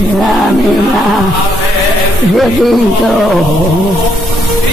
mina requinto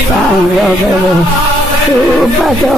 sangre de su pato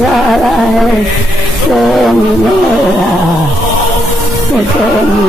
la la es señora señora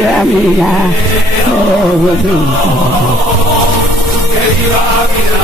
la mina requinto Oh Señor, luego y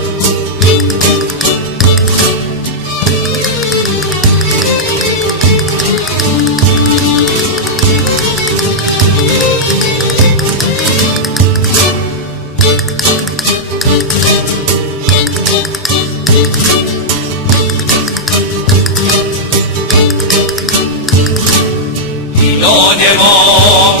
Lo llevó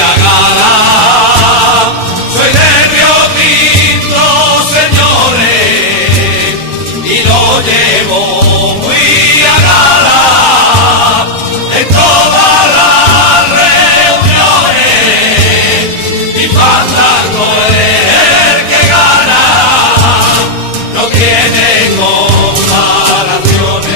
a